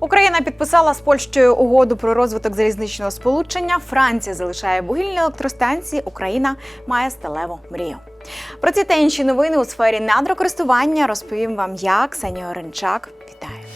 Україна підписала з Польщею угоду про розвиток залізничного сполучення. Франція залишає вугільні електростанції. Україна має сталеву мрію. Про ці та інші новини у сфері надрокористування розповім вам я, Ксенія Оренчак. Вітаю.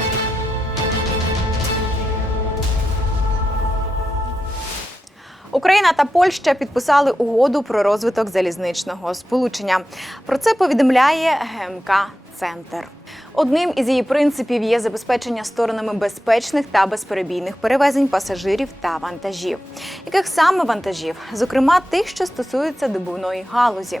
Україна та Польща підписали угоду про розвиток залізничного сполучення. Про це повідомляє ГМК Центр. Одним із її принципів є забезпечення сторонами безпечних та безперебійних перевезень пасажирів та вантажів. Яких саме вантажів? Зокрема, тих, що стосуються добувної галузі.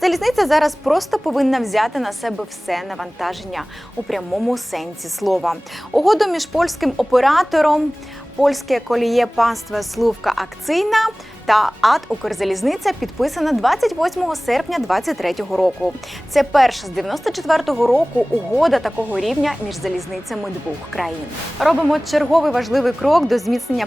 Залізниця зараз просто повинна взяти на себе все навантаження у прямому сенсі слова. Угоду між польським оператором польське коліє панства Слувка Акційна та АТ Укрзалізниця підписана 28 серпня 2023 року. Це перша з 94-го року угода такого рівня між залізницями двох країн. Робимо черговий важливий крок до зміцнення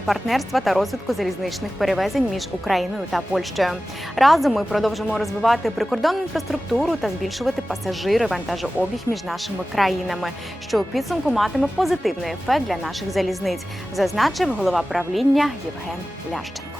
партнерства та розвитку залізничних перевезень між Україною та Польщею. Разом ми продовжимо розвивати прикордонну інфраструктуру та збільшувати пасажири вантажообіг між нашими країнами, що у підсумку матиме позитивний ефект для наших залізниць, зазначив голова правління Євген Лященко.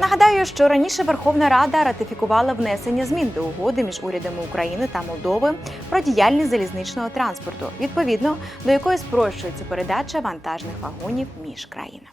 Нагадаю, що раніше Верховна Рада ратифікувала внесення змін до угоди між урядами України та Молдови про діяльність залізничного транспорту, відповідно до якої спрощується передача вантажних вагонів між країнами.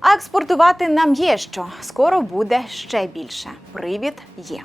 А експортувати нам є що скоро буде ще більше. Привід є.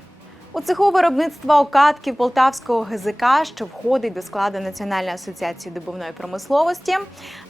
У цеху виробництва окатків Полтавського ГЗК, що входить до складу Національної асоціації добувної промисловості,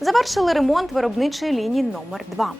завершили ремонт виробничої лінії номер 2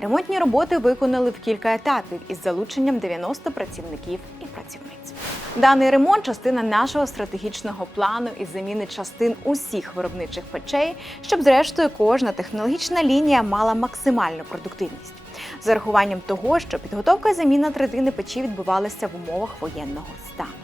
Ремонтні роботи виконали в кілька етапів із залученням 90 працівників і працівниць. Даний ремонт частина нашого стратегічного плану із заміни частин усіх виробничих печей, щоб зрештою кожна технологічна лінія мала максимальну продуктивність з урахуванням того, що підготовка і заміна третини печі відбувалися в умовах воєнного стану.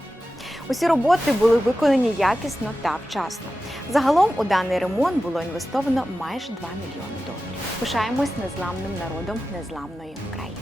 Усі роботи були виконані якісно та вчасно. Загалом у даний ремонт було інвестовано майже 2 мільйони доларів. Пишаємось незламним народом незламної країни.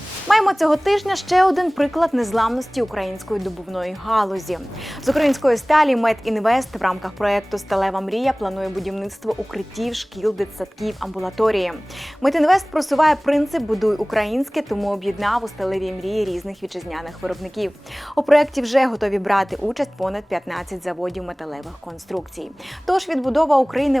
Маємо цього тижня ще один приклад незламності української добувної галузі. З української сталі Медінвест в рамках проекту Сталева мрія планує будівництво укриттів, шкіл, дитсадків, амбулаторії. Медінвест просуває принцип Будуй українське, тому об'єднав у сталевій мрії різних вітчизняних виробників. У проєкті вже готові брати участь понад 15 заводів металевих конструкцій. Тож відбудова України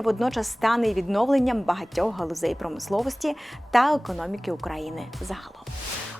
водночас стане відновленням багатьох галузей промисловості та економіки України загалом.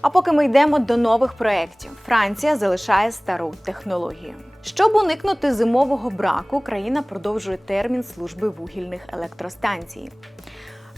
А поки ми йдемо до нових проєктів, Франція залишає стару технологію. Щоб уникнути зимового браку, країна продовжує термін служби вугільних електростанцій.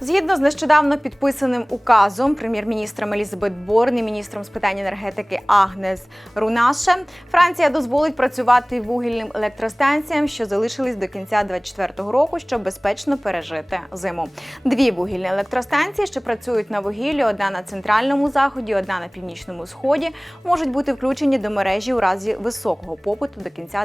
Згідно з нещодавно підписаним указом прем'єр-міністром Елізабет Борн і міністром з питань енергетики Агнес Рунаше, Франція дозволить працювати вугільним електростанціям, що залишились до кінця 2024 року, щоб безпечно пережити зиму. Дві вугільні електростанції, що працюють на вугіллі, одна на центральному заході, одна на північному сході, можуть бути включені до мережі у разі високого попиту до кінця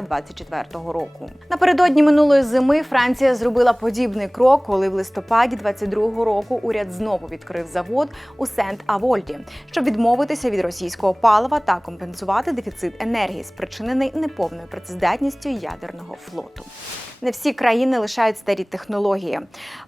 2024 року. Напередодні минулої зими Франція зробила подібний крок, коли в листопаді 22 року уряд знову відкрив завод у Сент-Авольді, щоб відмовитися від російського палива та компенсувати дефіцит енергії, спричинений неповною працездатністю ядерного флоту. Не всі країни лишають старі технології.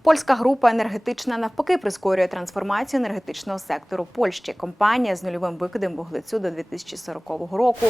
Польська група енергетична навпаки прискорює трансформацію енергетичного сектору Польщі. Компанія з нульовим викидом вуглецю до 2040 року.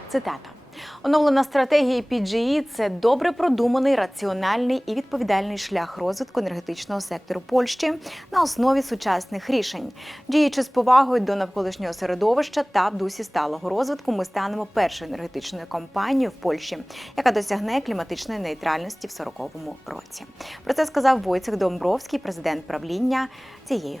Цитата. Оновлена стратегія PGE – це добре продуманий, раціональний і відповідальний шлях розвитку енергетичного сектору Польщі на основі сучасних рішень. Діючи з повагою до навколишнього середовища та дусі сталого розвитку, ми станемо першою енергетичною компанією в Польщі, яка досягне кліматичної нейтральності в 40-му році. Про це сказав Войцех Домбровський, президент правління цієї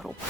групи.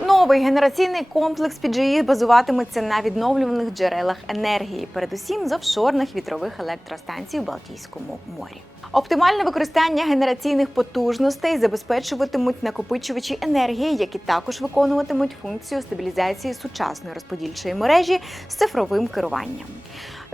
Новий генераційний комплекс PGE базуватиметься на відновлюваних джерелах енергії, передусім з офшорних вітрових електростанцій у Балтійському морі. Оптимальне використання генераційних потужностей забезпечуватимуть накопичувачі енергії, які також виконуватимуть функцію стабілізації сучасної розподільчої мережі з цифровим керуванням.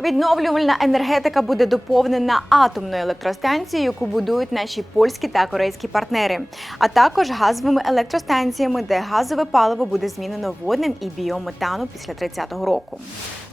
Відновлювальна енергетика буде доповнена атомною електростанцією, яку будують наші польські та корейські партнери, а також газовими електростанціями, де газове паливо буде змінено водним і біометану після 30-го року.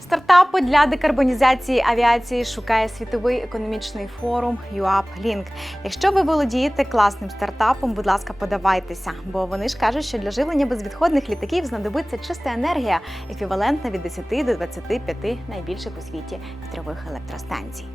Стартапи для декарбонізації авіації шукає світовий економічний форум UAP Link. Якщо ви володієте класним стартапом, будь ласка, подавайтеся, бо вони ж кажуть, що для живлення безвідходних літаків знадобиться чиста енергія, еквівалентна від 10 до 25 найбільших у світі вітрових електростанцій.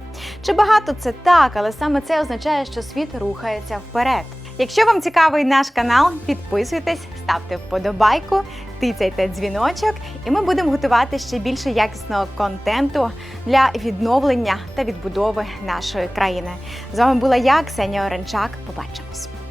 Чи багато це так, але саме це означає, що світ рухається вперед. Якщо вам цікавий наш канал, підписуйтесь, ставте вподобайку, тицяйте дзвіночок, і ми будемо готувати ще більше якісного контенту для відновлення та відбудови нашої країни. З вами була я, Ксенія Оренчак. Побачимось.